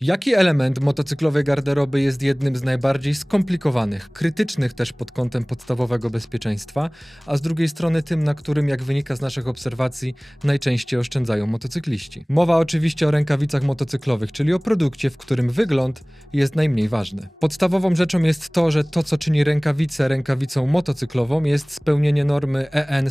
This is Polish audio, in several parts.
Jaki element motocyklowej garderoby jest jednym z najbardziej skomplikowanych, krytycznych też pod kątem podstawowego bezpieczeństwa, a z drugiej strony tym, na którym, jak wynika z naszych obserwacji, najczęściej oszczędzają motocykliści? Mowa oczywiście o rękawicach motocyklowych, czyli o produkcie, w którym wygląd jest najmniej ważny. Podstawową rzeczą jest to, że to, co czyni rękawicę rękawicą motocyklową, jest spełnienie normy EN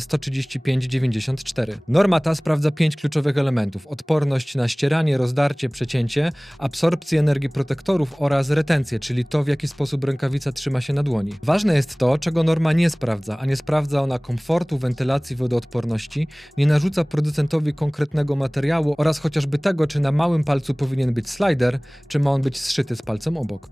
13594. Norma ta sprawdza pięć kluczowych elementów: odporność na ścieranie, rozdarcie, przecięcie, absorpcję energii protektorów oraz retencję, czyli to, w jaki sposób rękawica trzyma się na dłoni. Ważne jest to, czego norma nie sprawdza, a nie sprawdza ona komfortu, wentylacji, wodoodporności, nie narzuca producentowi konkretnego materiału oraz chociażby tego, czy na małym palcu powinien być slider, czy ma on być zszyty z palcem obok.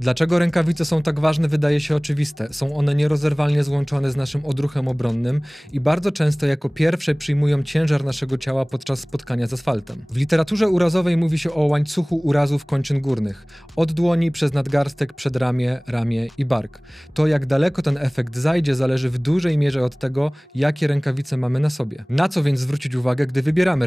Dlaczego rękawice są tak ważne, wydaje się oczywiste. Są one nierozerwalnie złączone z naszym odruchem obronnym i bardzo często jako pierwsze przyjmują ciężar naszego ciała podczas spotkania z asfaltem. W literaturze urazowej mówi się o łańcuchu urazów kończyn górnych, od dłoni przez nadgarstek, przedramię, ramię i bark. To jak daleko ten efekt zajdzie zależy w dużej mierze od tego, jakie rękawice mamy na sobie. Na co więc zwrócić uwagę, gdy wybieramy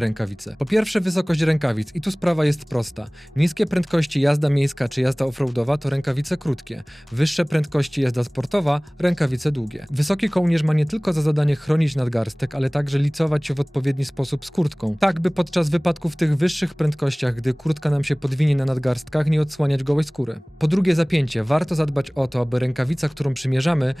rękawice? Po pierwsze wysokość rękawic i tu sprawa jest prosta. Niskie prędkości jazda miejska czy jazda offroadowa to rękawice krótkie. Wyższe prędkości jazda sportowa, rękawice długie. Wysoki kołnierz ma nie tylko za zadanie chronić nadgarstek, ale także licować się w odpowiedni sposób z kurtką. Tak by podczas wypadków w tych wyższych prędkościach, gdy kurtka nam się podwinie na nadgarstkach, nie odsłaniać gołej skóry. Po drugie zapięcie. Warto zadbać o to, aby rękawica, którą przymierzamy,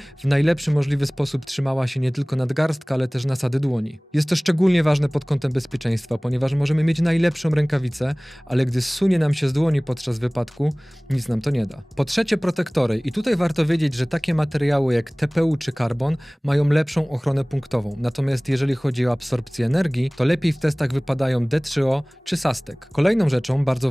w najlepszy możliwy sposób trzymała się nie tylko nadgarstka, ale też nasady dłoni. Jest to szczególnie ważne pod kątem bezpieczeństwa, ponieważ możemy mieć najlepszą rękawicę, ale gdy zsunie nam się z dłoni podczas wypadku, nic nam to nie da. Po trzecie protektory. I tutaj warto wiedzieć, że takie materiały jak TPU czy karbon mają lepszą ochronę punktową. Natomiast jeżeli chodzi o absorpcję energii, to lepiej w testach wypadają D3O czy SASTEK. Kolejną rzeczą bardzo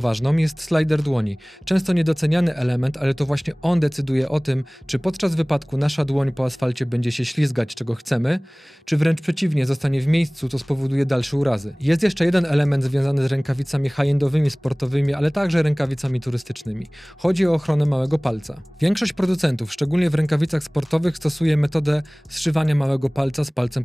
ważną jest slider dłoni. Często niedoceniany element, ale to właśnie on decyduje o tym, czy podczas wypadku nasza dłoń po asfalcie będzie się ślizgać, czego chcemy, czy wręcz przeciwnie, zostanie w miejscu, co spowoduje dalsze urazy. Jest jeszcze jeden element związany z rękawicami high-endowymi, sportowymi, ale także rękawicami turystycznymi. Chodzi o ochronę małego palca. Większość producentów, szczególnie w rękawicach sportowych, stosuje metodę zszywania małego palca z palcem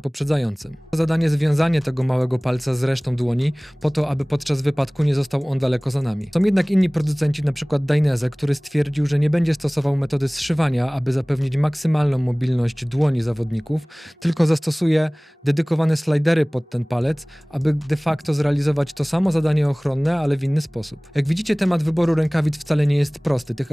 poprzedzającym. Zadanie związanie tego małego palca z resztą dłoni, po to, aby podczas wypadku nie został on daleko za nami. Są jednak inni producenci, np. Dainese, który stwierdził, że nie będzie stosował metody zszywania, aby zapewnić maksymalną mobilność dłoni zawodników, tylko zastosuje dedykowane slidery pod ten palec, aby de facto zrealizować to samo zadanie ochronne, ale w inny sposób. Jak widzicie, temat wyboru rękawic wcale nie jest prosty. Tych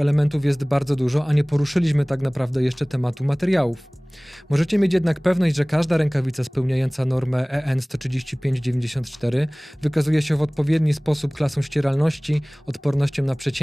elementów jest bardzo dużo, a nie poruszyliśmy tak naprawdę jeszcze tematu materiałów. Możecie mieć jednak pewność, że każda rękawica spełniająca normę EN 13594 wykazuje się w odpowiedni sposób klasą ścieralności, odpornością na przecięcia